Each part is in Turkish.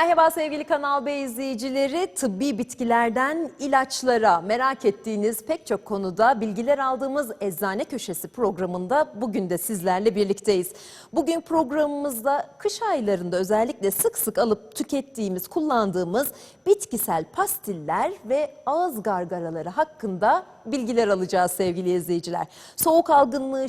Merhaba sevgili Kanal B izleyicileri. Tıbbi bitkilerden ilaçlara merak ettiğiniz pek çok konuda bilgiler aldığımız Eczane Köşesi programında bugün de sizlerle birlikteyiz. Bugün programımızda kış aylarında özellikle sık sık alıp tükettiğimiz, kullandığımız bitkisel pastiller ve ağız gargaraları hakkında bilgiler alacağız sevgili izleyiciler. Soğuk algınlığı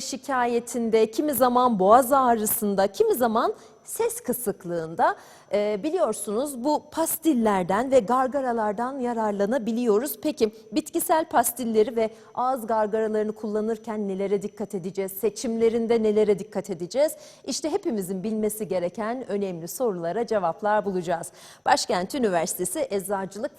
şikayetinde, kimi zaman boğaz ağrısında, kimi zaman ses kısıklığında e, biliyorsunuz bu pastillerden ve gargaralardan yararlanabiliyoruz. Peki bitkisel pastilleri ve ağız gargaralarını kullanırken nelere dikkat edeceğiz? Seçimlerinde nelere dikkat edeceğiz? İşte hepimizin bilmesi gereken önemli sorulara cevaplar bulacağız. Başkent Üniversitesi Eczacılık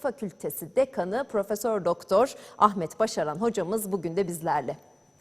Fakültesi Dekanı Profesör Doktor Ahmet Başaran hocamız bugün de bizlerle.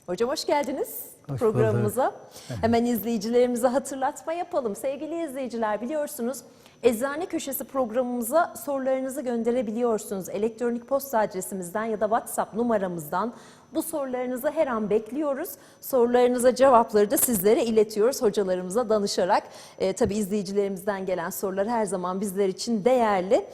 Hocam hoş geldiniz Hoş programımıza. Hemen izleyicilerimize hatırlatma yapalım. Sevgili izleyiciler biliyorsunuz Eczane Köşesi programımıza sorularınızı gönderebiliyorsunuz. Elektronik posta adresimizden ya da WhatsApp numaramızdan bu sorularınızı her an bekliyoruz. Sorularınıza cevapları da sizlere iletiyoruz hocalarımıza danışarak. E, tabii izleyicilerimizden gelen sorular her zaman bizler için değerli.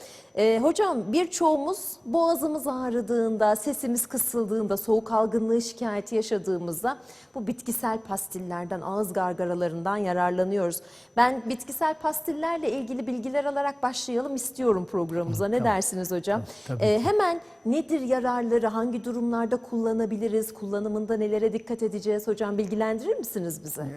E, hocam birçoğumuz boğazımız ağrıdığında, sesimiz kısıldığında, soğuk algınlığı şikayeti yaşadığımızda bu bitkisel pastillerden, ağız gargaralarından yararlanıyoruz. Ben bitkisel pastillerle ilgili bilgiler alarak başlayalım istiyorum programımıza. Ne dersiniz hocam? Tabii E, hemen nedir yararları, hangi durumlarda kullanabiliriz, kullanımında nelere dikkat edeceğiz hocam bilgilendirir misiniz bize?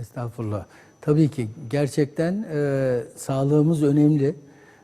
Estağfurullah. Tabii ki gerçekten e, sağlığımız önemli.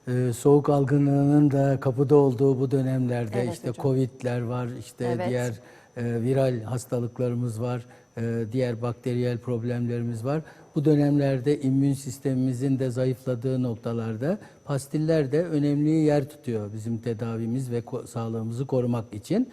E, soğuk algınlığının da kapıda olduğu bu dönemlerde Evet işte hocam. Covid'ler var, işte Evet. diğer e, viral hastalıklarımız var, e, diğer bakteriyel problemlerimiz var. Bu dönemlerde immün sistemimizin de zayıfladığı noktalarda pastiller de önemli yer tutuyor bizim tedavimiz ve ko- sağlığımızı korumak için.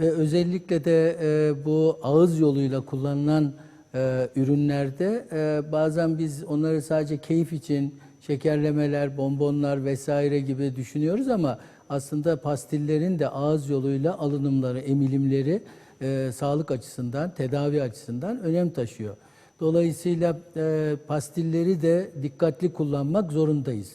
Ve özellikle de e, bu ağız yoluyla kullanılan e, ürünlerde e, bazen biz onları sadece keyif için şekerlemeler, bonbonlar vesaire gibi düşünüyoruz ama aslında pastillerin de ağız yoluyla alınımları, emilimleri e, sağlık açısından, tedavi açısından önem taşıyor. Dolayısıyla e, pastilleri de dikkatli kullanmak zorundayız.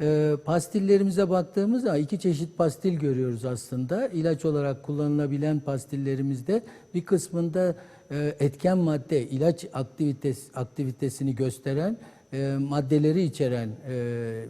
E, pastillerimize baktığımızda iki çeşit pastil görüyoruz aslında. İlaç olarak kullanılabilen pastillerimizde bir kısmında e, etken madde, ilaç aktivites, aktivitesini gösteren e, maddeleri içeren e,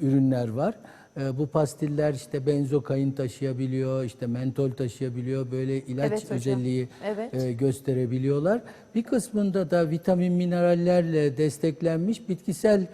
ürünler var. E, bu pastiller işte benzokain taşıyabiliyor, işte mentol taşıyabiliyor, böyle ilaç Evet hocam. özelliği Evet. e, gösterebiliyorlar. Bir kısmında da vitamin minerallerle desteklenmiş bitkisel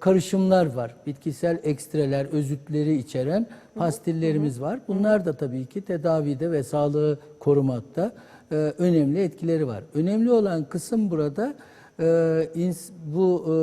karışımlar var. Bitkisel ekstreler, özütleri içeren pastillerimiz var. Bunlar da tabii ki tedavide ve sağlığı korumakta e, önemli etkileri var. Önemli olan kısım burada e, bu e,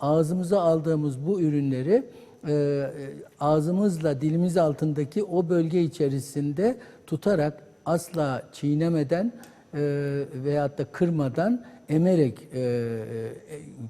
ağzımıza aldığımız bu ürünleri ağzımızla dilimiz altındaki o bölge içerisinde tutarak asla çiğnemeden veyahut da kırmadan emerek e, e,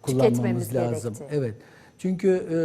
kullanmamız lazım. gerekti. Evet. Çünkü e,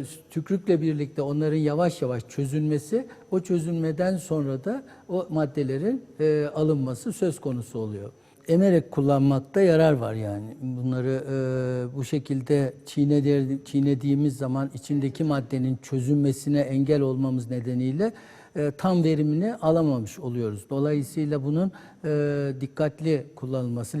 tükrükle birlikte onların yavaş yavaş çözülmesi, o çözülmeden sonra da o maddelerin e, alınması söz konusu oluyor. Emerek kullanmakta yarar var yani. Bunları e, bu şekilde çiğnedi- çiğnediğimiz zaman içindeki maddenin çözülmesine engel olmamız nedeniyle e, tam verimini alamamış oluyoruz. Dolayısıyla bunun e, dikkatli kullanılması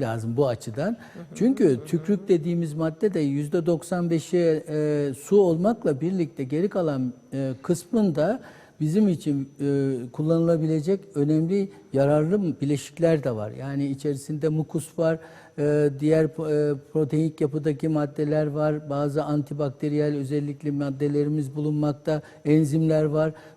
lazım bu açıdan. Çünkü tükrük dediğimiz madde de %95'i e, su olmakla birlikte geri kalan e, kısmında bizim için e, kullanılabilecek önemli yararlı bileşikler de var. Yani içerisinde mukus var, e, diğer e, proteinik yapıdaki maddeler var, bazı antibakteriyel özellikli maddelerimiz bulunmakta, enzimler var.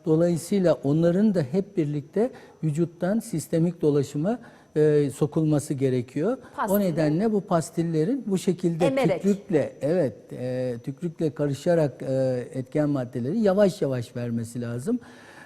Dolayısıyla onların da hep birlikte vücuttan sistemik dolaşıma e, sokulması gerekiyor. Pastil. O nedenle bu pastillerin bu şekilde Emerek. tükrükle evet e, tükrükle karışarak e, etken maddeleri yavaş yavaş vermesi lazım.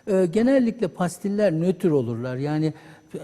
E, genellikle pastiller nötr olurlar. Yani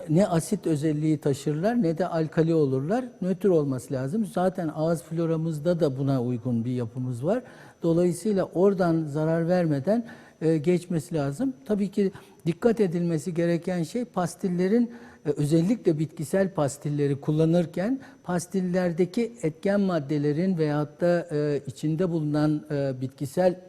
ne asit özelliği taşırlar ne de alkali olurlar. Nötr olması lazım. Zaten ağız floramızda da buna uygun bir yapımız var. Dolayısıyla oradan zarar vermeden e, geçmesi lazım. Tabii ki dikkat edilmesi gereken şey pastillerin e, özellikle bitkisel pastilleri kullanırken pastillerdeki etken maddelerin veyahut da e, içinde bulunan e, bitkisel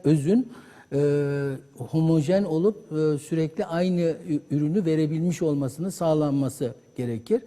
özün e, homojen olup e, sürekli aynı ürünü verebilmiş olmasının sağlanması gerekir.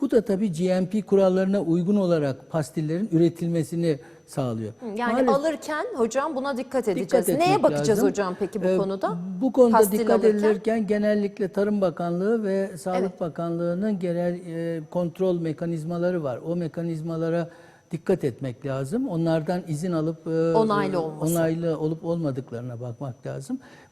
Bu da tabii GMP kurallarına uygun olarak pastillerin üretilmesini sağlıyor. Yani Maalesef- alırken hocam buna dikkat edeceğiz. Dikkat Neye bakacağız lazım. hocam peki bu Ee, konuda? Bu konuda Pastil dikkat alırken? edilirken genellikle Tarım Bakanlığı ve Sağlık Evet. Bakanlığı'nın genel e, kontrol mekanizmaları var. O mekanizmalara dikkat etmek lazım. Onlardan izin alıp e, Onaylı olması. onaylı olup olmadıklarına bakmak lazım.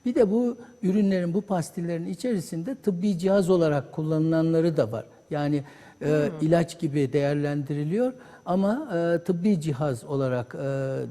Bir de bu ürünlerin, bu pastillerin içerisinde tıbbi cihaz olarak kullanılanları da var. Yani e, Hmm. ilaç gibi değerlendiriliyor ama e, tıbbi cihaz olarak e,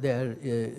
değer e,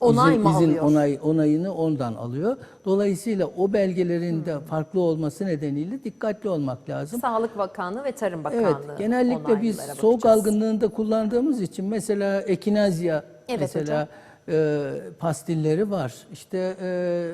Onay izin, mı izin alıyor? onay onayını ondan alıyor. Dolayısıyla o belgelerin de farklı olması nedeniyle dikkatli olmak lazım. Sağlık Bakanlığı ve Tarım Bakanlığı Evet, genellikle biz onaylılara soğuk bakacağız. algınlığında kullandığımız için mesela ekinazya Evet mesela e, pastilleri var. İşte e,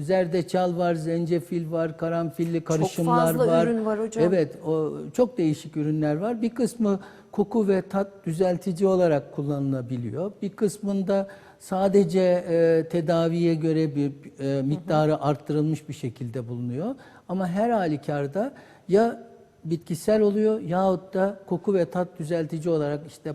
zerdeçal var, zencefil var, karanfilli karışımlar fazla var. ürün var hocam. Evet, o çok değişik ürünler var. Bir kısmı koku ve tat düzeltici olarak kullanılabiliyor. Bir kısmında sadece e, tedaviye göre bir e, miktarı arttırılmış bir şekilde bulunuyor. Ama her halükarda ya bitkisel oluyor yahut da koku ve tat düzeltici olarak işte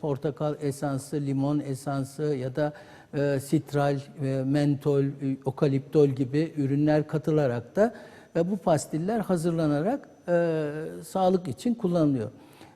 portakal esansı, limon esansı ya da e, sitral, e, mentol, e, okaliptol gibi ürünler katılarak da e, bu pastiller hazırlanarak e, sağlık için kullanılıyor.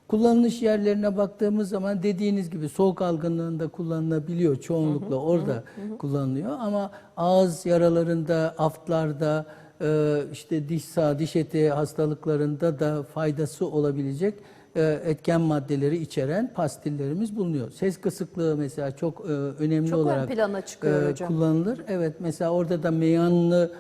Kullanılış yerlerine baktığımız zaman dediğiniz gibi soğuk algınlığında kullanılabiliyor. Çoğunlukla orada kullanılıyor ama ağız yaralarında, aftlarda, e, işte diş sağ, diş eti hastalıklarında da faydası olabilecek e, etken maddeleri içeren pastillerimiz bulunuyor. Ses kısıklığı mesela çok e, önemli Çok ön olarak plana çıkıyor hocam. kullanılır. Evet mesela orada da meyanlı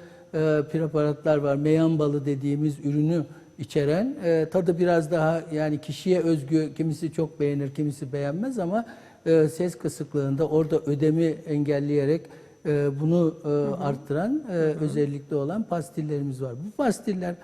preparatlar var. Meyan balı dediğimiz ürünü içeren e, tadı biraz daha yani kişiye özgü kimisi çok beğenir kimisi beğenmez ama e, ses kısıklığında orada ödemi engelleyerek e, bunu e, arttıran e, özellikle olan pastillerimiz var. Bu pastiller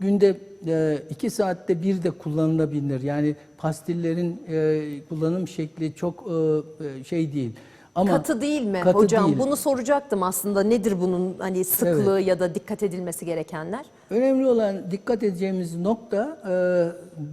günde e, iki saatte bir de kullanılabilir. Yani pastillerin e, kullanım şekli çok e, e, şey değil. Ama katı değil mi katı hocam? değil. Bunu soracaktım aslında. Nedir bunun hani sıklığı ya da dikkat edilmesi gerekenler? Önemli olan dikkat edeceğimiz nokta e,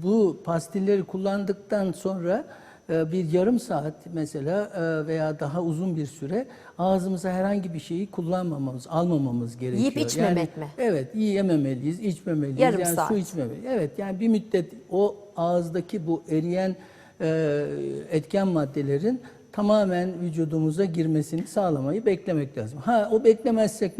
bu pastilleri kullandıktan sonra e, bir yarım saat mesela e, veya daha uzun bir süre ağzımıza herhangi bir şeyi kullanmamamız, almamamız gerekiyor. Yiyip içmemek mi? Evet, yiyememeliyiz, içmemeliyiz. Yarım yani saat. su içmemeliyiz. Evet, yani bir müddet o ağızdaki bu eriyen e, etken maddelerin tamamen vücudumuza girmesini sağlamayı beklemek lazım. Ha o beklemezsek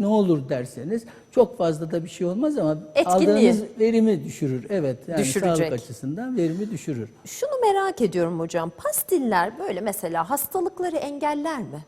ne olur derseniz çok fazla da bir şey olmaz ama Etkinliği. aldığınız verimi düşürür. Evet yani Düşürecek. sağlık açısından verimi düşürür. Şunu merak ediyorum hocam. Pastiller böyle mesela hastalıkları engeller mi?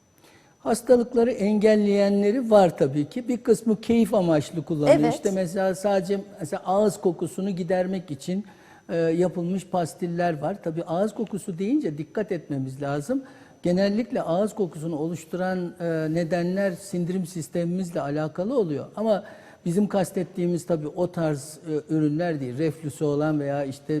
Hastalıkları engelleyenleri var tabii ki. Bir kısmı keyif amaçlı kullanılıyor. Evet. İşte mesela sadece mesela ağız kokusunu gidermek için e, yapılmış pastiller var. Tabii ağız kokusu deyince dikkat etmemiz lazım. Genellikle ağız kokusunu oluşturan e, nedenler sindirim sistemimizle alakalı oluyor. Ama bizim kastettiğimiz tabii o tarz e, ürünler değil. Reflüsü olan veya işte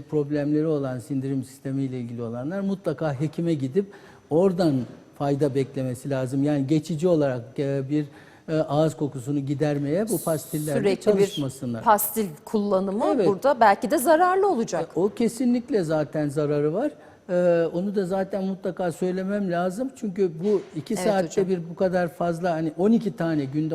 problemleri olan sindirim sistemiyle ilgili olanlar mutlaka hekime gidip oradan fayda beklemesi lazım. Yani geçici olarak bir ağız kokusunu gidermeye bu pastillerde Sürekli çalışmasınlar. bir pastil kullanımı Evet. burada belki de zararlı olacak. O kesinlikle zaten zararı var. Ee, onu da zaten mutlaka söylemem lazım. Çünkü bu iki Evet saatte hocam. bir bu kadar fazla hani 12 tane günde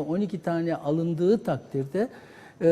12 tane alındığı takdirde e,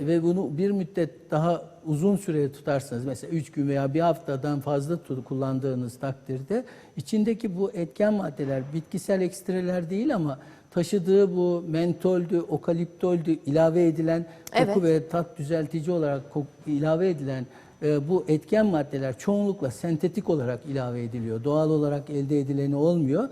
ve bunu bir müddet daha uzun süre tutarsanız mesela 3 gün veya bir haftadan fazla kullandığınız takdirde içindeki bu etken maddeler bitkisel ekstreler değil ama taşıdığı bu mentoldü, okaliptoldü ilave edilen koku Evet. ve tat düzeltici olarak ilave edilen e, bu etken maddeler çoğunlukla sentetik olarak ilave ediliyor. Doğal olarak elde edileni olmuyor.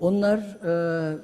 Onlar e,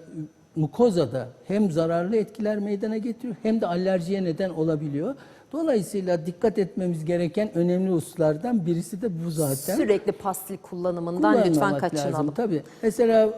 mukozada hem zararlı etkiler meydana getiriyor hem de alerjiye neden olabiliyor. Dolayısıyla dikkat etmemiz gereken önemli hususlardan birisi de bu zaten. Sürekli pastil kullanımından lütfen kaçınalım. Lazım, tabii. Mesela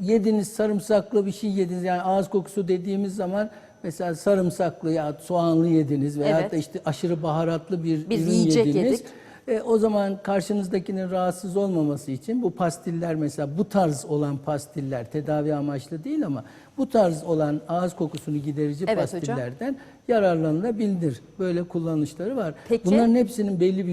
yediniz sarımsaklı bir şey yediniz yani ağız kokusu dediğimiz zaman mesela sarımsaklı ya soğanlı yediniz veya Evet. da işte aşırı baharatlı bir, Bir ürün yiyecek yediniz. yedik. E, o zaman karşınızdakinin rahatsız olmaması için bu pastiller mesela bu tarz olan pastiller tedavi amaçlı değil ama bu tarz olan ağız kokusunu giderici Evet hocam. pastillerden yararlanılabilir. Böyle kullanışları var. Peki. Bunların hepsinin belli bir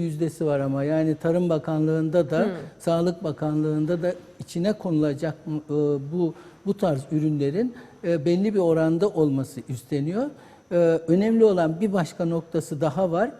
yüzdesi var ama yani Tarım Bakanlığı'nda da Sağlık Bakanlığı'nda da içine konulacak e, bu bu tarz ürünlerin e, belli bir oranda olması isteniyor. E, Önemli olan bir başka noktası daha var.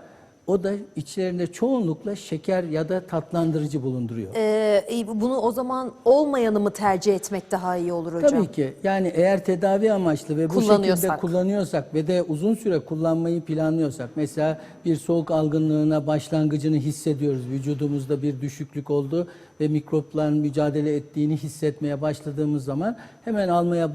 O da içlerinde çoğunlukla şeker ya da tatlandırıcı bulunduruyor. Ee, bunu o zaman olmayanı mı tercih etmek daha iyi olur hocam? Tabii ki. Yani eğer tedavi amaçlı ve bu şekilde Kullanıyorsak. ve de uzun süre kullanmayı planlıyorsak mesela bir soğuk algınlığına başlangıcını hissediyoruz. Vücudumuzda bir düşüklük oldu ve mikropların mücadele ettiğini hissetmeye başladığımız zaman hemen almaya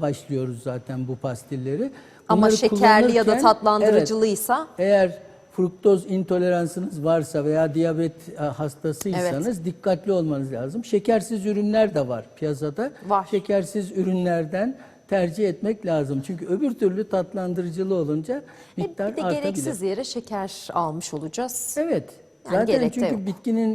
başlıyoruz zaten bu pastilleri. Ama Bunları şekerli ya da tatlandırıcılıysa eğer fruktoz intoleransınız varsa veya diyabet e, hastasıysanız dikkatli olmanız lazım. Şekersiz ürünler de var piyasada. Var. Şekersiz ürünlerden tercih etmek lazım. Çünkü öbür türlü tatlandırıcılı olunca E, miktar bir de artabilir. gereksiz yere şeker almış olacağız. Evet. Yani Zaten çünkü yok. bitkinin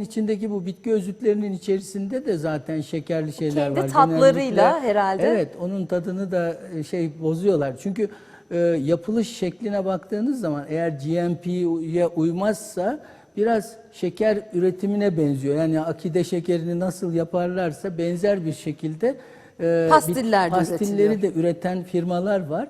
içindeki bu bitki özütlerinin içerisinde de zaten şekerli şeyler Kendi var. tatlarıyla Genellikle- herhalde. Evet, onun tadını da e, şey bozuyorlar. Çünkü e, yapılış şekline baktığınız zaman eğer GMP'ye uymazsa biraz şeker üretimine benziyor. Yani akide şekerini nasıl yaparlarsa benzer bir şekilde e, Pastiller de bit- pastilleri üretiliyor. de üreten firmalar var.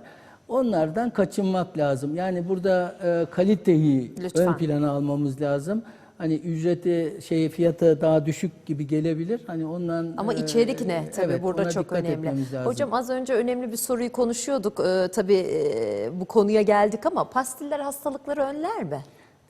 Onlardan kaçınmak lazım. Yani burada e, kaliteyi Lütfen. ön plana almamız lazım. Hani ücreti şey fiyatı daha düşük gibi gelebilir. Hani ondan Ama e, içerik ne? Tabii evet, burada çok önemli. Hocam az önce önemli bir soruyu konuşuyorduk. Ee, tabii e, bu konuya geldik ama pastiller hastalıkları önler mi?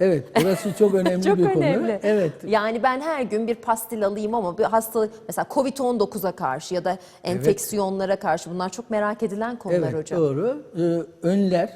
Evet, burası çok önemli Çok bir konu. önemli. Evet. Yani ben her gün bir pastil alayım ama bir hastalık mesela Covid-19'a karşı ya da enfeksiyonlara karşı bunlar çok merak edilen konular Evet, hocam. doğru. Ee, önler,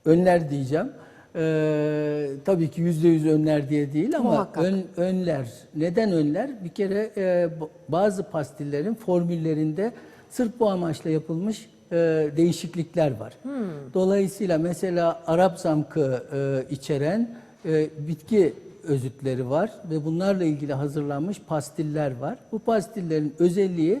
önler diyeceğim. Ee, tabii ki yüzde yüz önler diye değil ama Muhakkak. ön, önler. Neden önler? Bir kere e, bazı pastillerin formüllerinde sırf bu amaçla yapılmış e, değişiklikler var. Hmm. Dolayısıyla mesela Arap zamkı e, içeren e, bitki özütleri var ve bunlarla ilgili hazırlanmış pastiller var. Bu pastillerin özelliği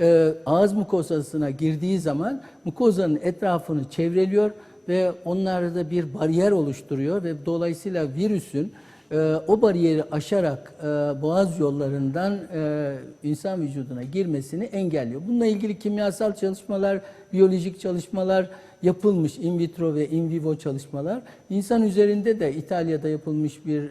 e, ağız mukozasına girdiği zaman mukozanın etrafını çevreliyor ve onlarda bir bariyer oluşturuyor ve dolayısıyla virüsün e, o bariyeri aşarak e, boğaz yollarından e, insan vücuduna girmesini engelliyor. Bununla ilgili kimyasal çalışmalar, biyolojik çalışmalar yapılmış in vitro ve in vivo çalışmalar. İnsan üzerinde de İtalya'da yapılmış bir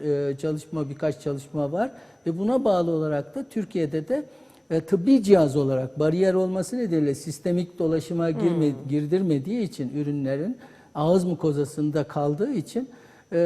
e, çalışma, birkaç çalışma var ve buna bağlı olarak da Türkiye'de de e, tıbbi cihaz olarak bariyer olması nedeniyle sistemik dolaşıma girme, girdirmediği için ürünlerin ağız mukozasında kaldığı için e,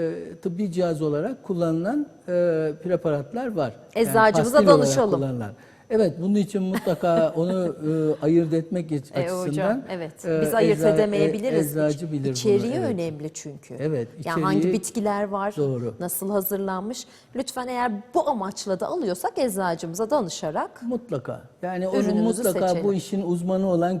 tıbbi cihaz olarak kullanılan e, preparatlar var. Eczacımıza olarak danışalım. Evet bunun için mutlaka onu e, ayırt etmek E, açısından. hocam evet. e, Biz ayırt ecza- edemeyebiliriz. e, Eczacı bilir bunu. İçeriği evet. önemli çünkü. Evet, Yani hangi içeriği- bitkiler var, Doğru. nasıl hazırlanmış. Lütfen eğer bu amaçla da alıyorsak eczacımıza danışarak Mutlaka. Yani onu mutlaka seçelim. bu işin uzmanı olan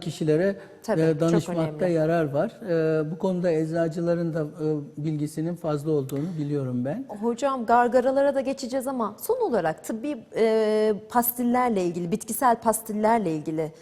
kişilere Tabii, e, danışmakta yarar var. E, bu konuda eczacıların da e, bilgisinin fazla olduğunu biliyorum ben. Hocam gargaralara da geçeceğiz ama son olarak tıbbi e, pastillerle ilgili, bitkisel pastillerle ilgili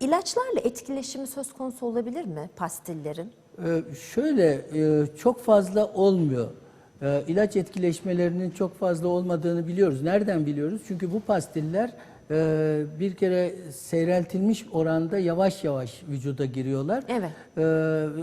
ilaçlarla etkileşimi söz konusu olabilir mi pastillerin? Ee, Şöyle e, çok fazla olmuyor. Ee, İlaç etkileşmelerinin çok fazla olmadığını biliyoruz. Nereden biliyoruz? Çünkü bu pastiller e, bir kere seyreltilmiş oranda yavaş yavaş vücuda giriyorlar. Evet. Ee,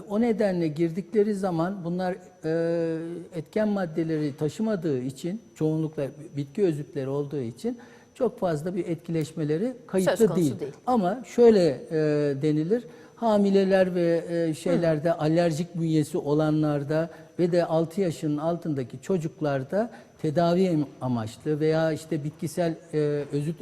O nedenle girdikleri zaman bunlar e, etken maddeleri taşımadığı için çoğunlukla bitki özütleri olduğu için çok fazla bir etkileşmeleri kayıtlı değil. değil. Ama şöyle e, denilir, hamileler ve e, şeylerde alerjik bünyesi olanlarda ve de 6 yaşının altındaki çocuklarda tedavi amaçlı veya işte bitkisel e, özüt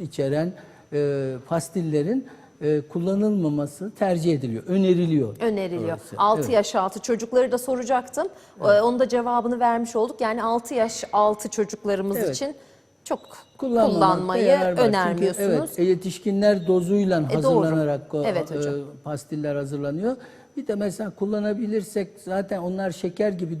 içeren e, pastillerin e, kullanılmaması tercih ediliyor, öneriliyor. Öneriliyor. Doğrusu. 6 Evet. yaş altı çocukları da soracaktım. Ee, Onun da cevabını vermiş olduk. Yani 6 yaş altı çocuklarımız Evet. için çok kullanmayı var. Çünkü önermiyorsunuz. evet, yetişkinler dozuyla E, hazırlanarak o, Evet hocam. e, pastiller hazırlanıyor Bir de mesela kullanabilirsek zaten onlar şeker gibi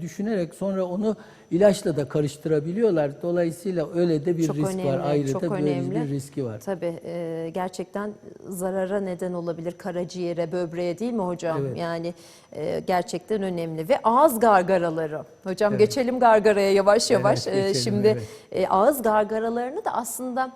düşünerek sonra onu ilaçla da karıştırabiliyorlar. Dolayısıyla öyle de bir çok risk önemli, var. Ayrıca çok böyle önemli. bir riski var. Tabii e, gerçekten zarara neden olabilir karaciğere, böbreğe değil mi hocam? Evet. Yani e, gerçekten önemli ve ağız gargaraları. Hocam geçelim gargaraya yavaş yavaş. Evet, E, geçelim, Şimdi evet. e, ağız gargaralarını da aslında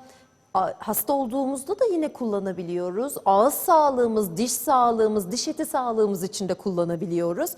hasta olduğumuzda da yine kullanabiliyoruz. Ağız sağlığımız, diş sağlığımız, diş eti sağlığımız için de kullanabiliyoruz.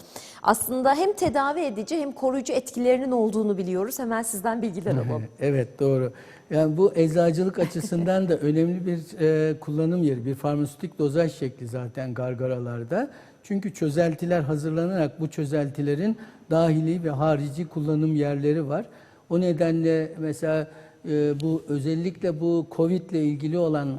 Aslında hem tedavi edici hem koruyucu etkilerinin olduğunu biliyoruz. Hemen sizden bilgiler alalım. Evet doğru. Yani bu eczacılık açısından da önemli bir e, kullanım yeri, bir farmasötik dozaj şekli zaten gargaralarda. Çünkü çözeltiler hazırlanarak bu çözeltilerin dahili ve harici kullanım yerleri var. O nedenle mesela e, bu özellikle bu Covid ile ilgili olan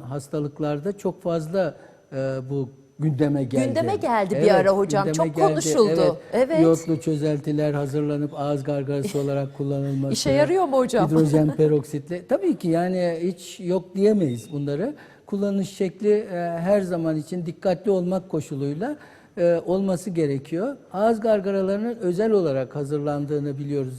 hastalıklarda çok fazla e, bu gündeme geldi. Gündeme geldi bir ara hocam. Çok konuşuldu. Evet. İyotlu çözeltiler hazırlanıp ağız gargarası olarak kullanılması. İşe yarıyor mu hocam? Hidrojen peroksitle. Tabii ki yani hiç yok diyemeyiz bunları. Kullanış şekli e, her zaman için dikkatli olmak koşuluyla e, olması gerekiyor. Ağız gargaralarının özel olarak hazırlandığını biliyoruz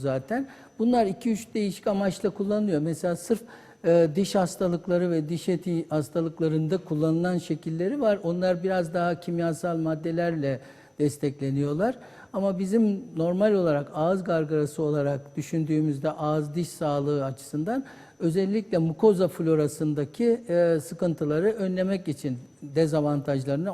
zaten. Bunlar 2-3 değişik amaçla kullanılıyor. Mesela sırf e, diş hastalıkları ve diş eti hastalıklarında kullanılan şekilleri var. Onlar biraz daha kimyasal maddelerle destekleniyorlar. Ama bizim normal olarak ağız gargarası olarak düşündüğümüzde ağız diş sağlığı açısından özellikle mukoza florasındaki e, sıkıntıları önlemek için, dezavantajlarını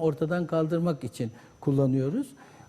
ortadan kaldırmak için kullanıyoruz.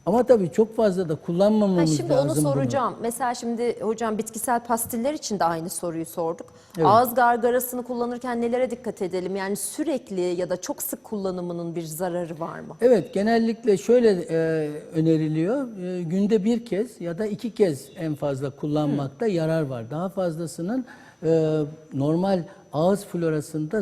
Ama tabii çok fazla da kullanmamamız şimdi lazım onu bunu. soracağım. Mesela şimdi hocam bitkisel pastiller için de aynı soruyu sorduk. Ağız gargarasını kullanırken nelere dikkat edelim? Yani sürekli ya da çok sık kullanımının bir zararı var mı? Evet, genellikle şöyle e, öneriliyor. E, günde bir kez ya da iki kez en fazla kullanmakta yarar var. Daha fazlasının e, normal ağız florasında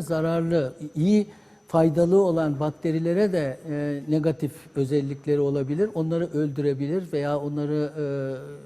zararlı, iyi faydalı olan bakterilere de e, negatif özellikleri olabilir. Onları öldürebilir veya onları e,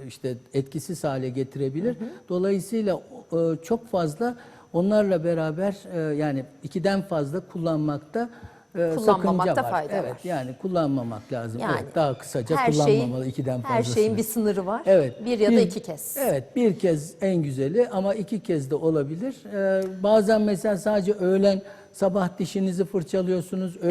işte etkisiz hale getirebilir. Dolayısıyla e, çok fazla onlarla beraber e, yani ikiden fazla kullanmakta e, Kullanmamakta sakınca var. fayda evet, var. Yani kullanmamak lazım. Yani evet, daha kısaca her kullanmamalı şeyin, ikiden Her fazlasını. şeyin bir sınırı var. Evet. Bir ya da iki kez. Evet, bir kez en güzeli ama iki kez de olabilir. Ee, bazen mesela sadece öğlen sabah dişinizi fırçalıyorsunuz, öğlen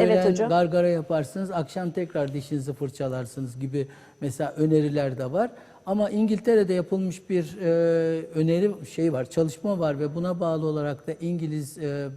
Evet hocam. gargara yaparsınız, akşam tekrar dişinizi fırçalarsınız gibi mesela öneriler de var. Ama İngiltere'de yapılmış bir e, öneri şey var, çalışma var ve buna bağlı olarak da İngiliz e, e,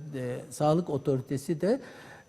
Sağlık Otoritesi de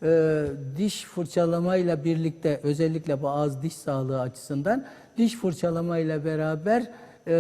e, diş fırçalamayla birlikte özellikle bu ağız diş sağlığı açısından diş fırçalamayla beraber e,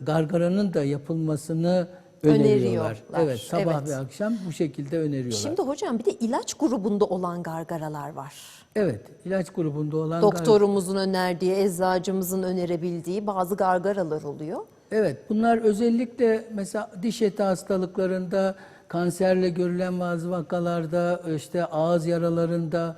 gargaranın da yapılmasını öneriyorlar. Öneriyorlar, Evet, sabah evet. ve akşam bu şekilde öneriyorlar. Şimdi hocam bir de ilaç grubunda olan gargaralar var. evet, ilaç grubunda olan Doktorumuzun önerdiği, eczacımızın önerebildiği bazı gargaralar oluyor. Evet, bunlar özellikle mesela diş eti hastalıklarında, kanserle görülen bazı vakalarda, işte ağız yaralarında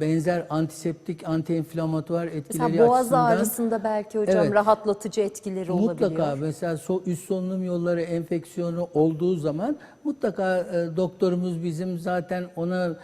benzer antiseptik, antiinflamatuar etkileri Mesela boğaz açısından ağrısında belki hocam Evet. rahatlatıcı etkileri olabiliyor. Mutlaka mesela so, üst solunum yolları enfeksiyonu olduğu zaman mutlaka e, doktorumuz bizim zaten ona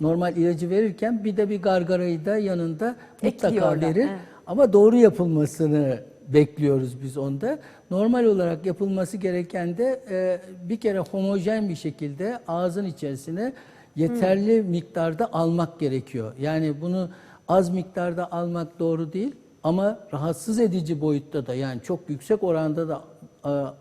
normal ilacı verirken bir de bir gargarayı da yanında mutlaka Ekliyorlar, verir. evet. Ama doğru yapılmasını bekliyoruz biz onda. Normal olarak yapılması gereken de e, bir kere homojen bir şekilde ağzın içerisine yeterli miktarda almak gerekiyor. Yani bunu az miktarda almak doğru değil ama rahatsız edici boyutta da yani çok yüksek oranda da e,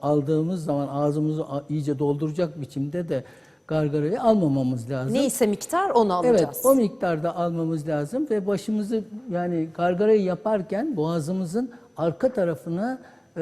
aldığımız zaman ağzımızı iyice dolduracak biçimde de gargarayı almamamız lazım. Neyse miktar onu Evet, alacağız. o miktarda almamız lazım ve başımızı yani gargarayı yaparken boğazımızın arka tarafına e,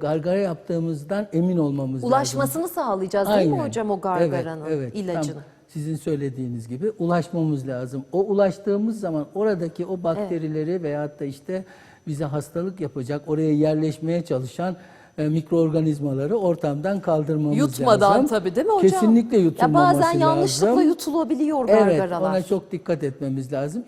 gargara yaptığımızdan emin olmamız lazım. Ulaşmasını sağlayacağız değil mi hocam o gargaranın, evet, evet. ilacın? Tam sizin söylediğiniz gibi ulaşmamız lazım. O ulaştığımız zaman oradaki o bakterileri veyahut da işte bize hastalık yapacak, oraya yerleşmeye çalışan e, mikroorganizmaları ortamdan kaldırmamız Yutmadan lazım. tabii değil mi hocam? Kesinlikle Ya yutulmaması bazen yanlışlıkla lazım. yutulabiliyor Evet, gargaralar. ona çok dikkat etmemiz lazım.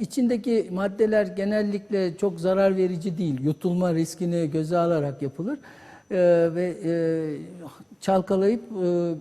İçindeki maddeler genellikle çok zarar verici değil. Yutulma riskini göze alarak yapılır. Ee, ve e, çalkalayıp e,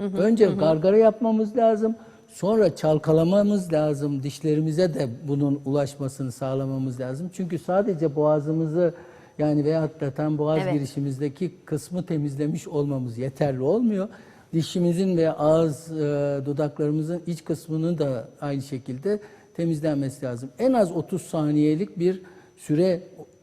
önce gargara yapmamız lazım. Sonra çalkalamamız lazım. Dişlerimize de bunun ulaşmasını sağlamamız lazım. Çünkü sadece boğazımızı yani veyahut da tam boğaz Evet. girişimizdeki kısmı temizlemiş olmamız yeterli olmuyor. Dişimizin ve ağız, e, dudaklarımızın iç kısmının da aynı şekilde temizlenmesi lazım. En az 30 saniyelik bir süre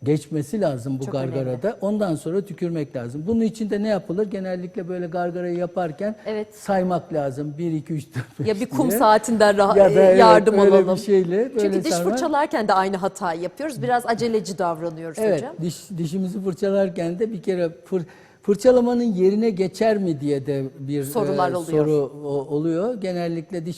geçmesi lazım bu Çok gargarada. Ondan sonra tükürmek lazım. Bunun için de ne yapılır? Genellikle böyle gargarayı yaparken Evet. saymak lazım. 1, 2, 3, 4, 5 Ya bir kum diye. saatinden rah- Ya da evet, yardım alalım. bir şeyle böyle Çünkü diş sarmak. fırçalarken de aynı hatayı yapıyoruz. Biraz aceleci davranıyoruz Evet, hocam. diş, dişimizi fırçalarken de bir kere fır, fırçalamanın yerine geçer mi diye de bir Sorular e, oluyor. soru o- oluyor. Genellikle diş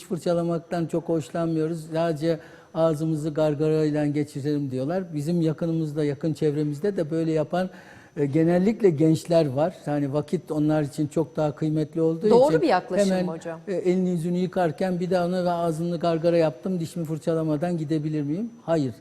fırçalamaktan çok hoşlanmıyoruz. Sadece ağzımızı gargarayla geçirelim diyorlar. Bizim yakınımızda, yakın çevremizde de böyle yapan e, genellikle gençler var. Yani vakit onlar için çok daha kıymetli olduğu Doğru için bir yaklaşım hemen hocam. e, elini yüzünü yıkarken bir de ona ağzını gargara yaptım, dişimi fırçalamadan gidebilir miyim? Hayır.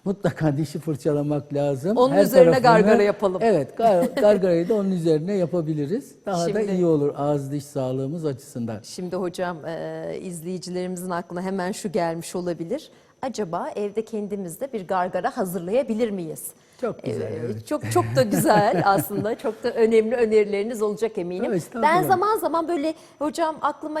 Mutlaka dişi fırçalamak lazım. Onun Her üzerine tarafını- gargara yapalım. Evet, gar- gargarayı da onun üzerine yapabiliriz. Daha da Şimdi- iyi olur ağız diş sağlığımız açısından. Şimdi hocam e, izleyicilerimizin aklına hemen şu gelmiş olabilir. Acaba evde kendimizde bir gargara hazırlayabilir miyiz? Çok güzel, E, evet. Çok çok da güzel aslında. Çok da önemli önerileriniz olacak eminim. Evet, ben zaman zaman böyle hocam aklıma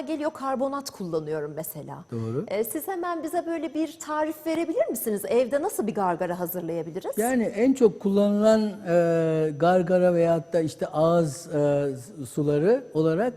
geliyor karbonat kullanıyorum mesela. Doğru. E, siz hemen bize böyle bir tarif verebilir misiniz? Evde nasıl bir gargara hazırlayabiliriz? Yani en çok kullanılan e, gargara veyahut da işte ağız e, suları olarak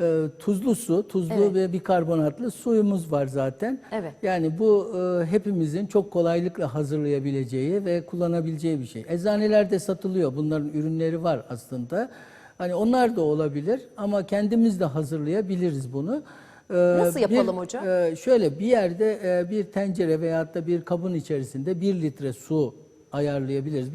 e, tuzlu su, tuzlu Evet. ve bikarbonatlı suyumuz var zaten. Evet. Yani bu e, hepimizin çok kolaylıkla hazırlayabileceği ve kullanabileceği bir şey. Eczanelerde satılıyor. Bunların ürünleri var aslında. Hani onlar da olabilir ama kendimiz de hazırlayabiliriz bunu. E, Nasıl yapalım bir, hocam? e, şöyle bir yerde e, bir tencere veyahut da bir kabın içerisinde bir litre su ayarlayabiliriz.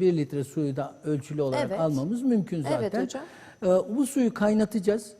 Bir litre suyu da ölçülü olarak Evet. almamız mümkün zaten. Evet hocam. E, bu suyu kaynatacağız.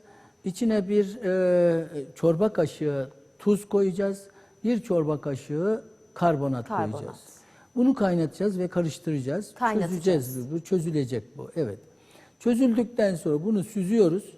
İçine bir e, çorba kaşığı tuz koyacağız. Bir çorba kaşığı karbonat, Karbonat. koyacağız. Bunu kaynatacağız ve karıştıracağız. Çözeceğiz. Bu çözülecek bu. Evet. Çözüldükten sonra bunu süzüyoruz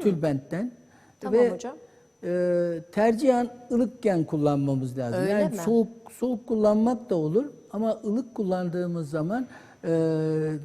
tülbentten. Tamam ve hocam. e, tercihen ılıkken kullanmamız lazım. Öyle yani mi? soğuk soğuk kullanmak da olur ama ılık kullandığımız zaman e,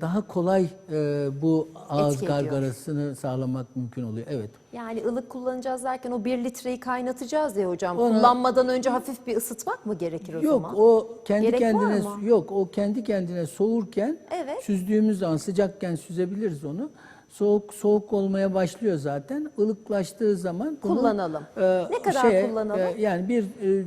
daha kolay e, bu ağız Etki ediyor. gargarasını sağlamak mümkün oluyor. Evet. Yani ılık kullanacağız derken o bir litreyi kaynatacağız ya hocam. Onu- Kullanmadan önce hafif bir ısıtmak mı gerekir o Yok zaman? o kendi Gerek var kendine mı? yok o kendi kendine soğurken Evet. süzdüğümüz zaman sıcakken süzebiliriz onu. Soğuk soğuk olmaya başlıyor zaten. Ilıklaştığı zaman bunu, Kullanalım. e, Ne kadar kullanalım? e, yani bir e,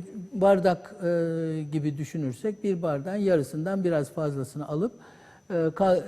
bardak e, gibi düşünürsek bir bardağın yarısından biraz fazlasını alıp e,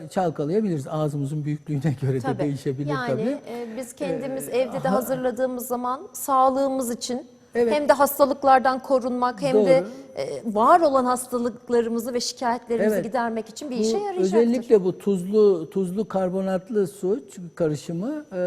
çalkalayabiliriz. Ağzımızın büyüklüğüne göre de Tabii. değişebilir yani tabii. e, biz kendimiz Ee, evde de ha- hazırladığımız zaman sağlığımız için Evet. hem de hastalıklardan korunmak hem de Doğru. e, var olan hastalıklarımızı ve şikayetlerimizi Evet. gidermek için bir Bu işe yarayacaktır. Özellikle bu tuzlu tuzlu karbonatlı su karışımı e,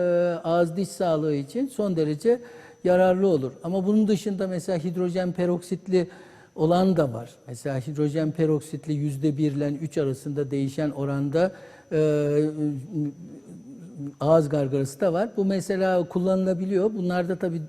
ağız diş sağlığı için son derece yararlı olur. Ama bunun dışında mesela hidrojen peroksitli olan da var. Mesela hidrojen peroksitli yüzde bir ile 3 arasında değişen oranda e, ağız gargarası da var. Bu mesela kullanılabiliyor. Bunlarda tabii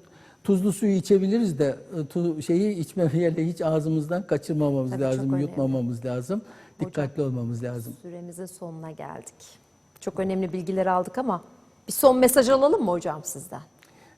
tuzlu suyu içebiliriz de e, tu- şeyi içmemeyle hiç ağzımızdan kaçırmamamız Tabii lazım, önemli. yutmamamız lazım. Dikkatli olmamız lazım. Süremizin sonuna geldik. Çok önemli bilgiler aldık ama bir son mesaj alalım mı hocam sizden?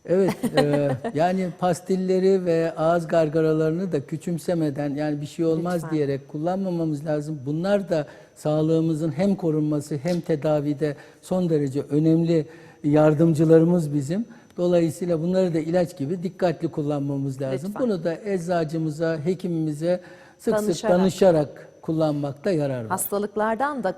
Evet, e, yani pastilleri ve ağız gargaralarını da küçümsemeden yani bir şey olmaz Lütfen. diyerek kullanmamamız lazım. Bunlar da sağlığımızın hem korunması hem tedavide son derece önemli yardımcılarımız bizim. Dolayısıyla bunları da ilaç gibi dikkatli kullanmamız lazım. Lütfen. Bunu da eczacımıza, hekimimize sık sık Danışarak. Kullanmakta yarar var. Hastalıklardan da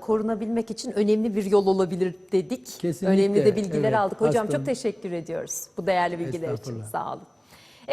korunabilmek için önemli bir yol olabilir dedik. Kesinlikle, Önemli de bilgiler evet. aldık. Hocam Hastalık- çok teşekkür ediyoruz bu değerli bilgiler için. Sağ olun.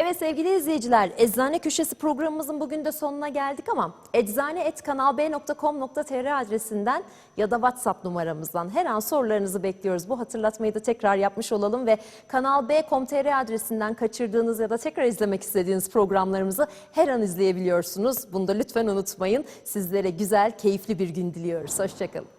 Evet sevgili izleyiciler, Eczane Köşesi programımızın bugün de sonuna geldik ama eczane.kanalb.com.tr adresinden ya da WhatsApp numaramızdan her an sorularınızı bekliyoruz. Bu hatırlatmayı da tekrar yapmış olalım ve kanalb.com.tr adresinden kaçırdığınız ya da tekrar izlemek istediğiniz programlarımızı her an izleyebiliyorsunuz. Bunu da lütfen unutmayın. Sizlere güzel, keyifli bir gün diliyoruz. Hoşçakalın.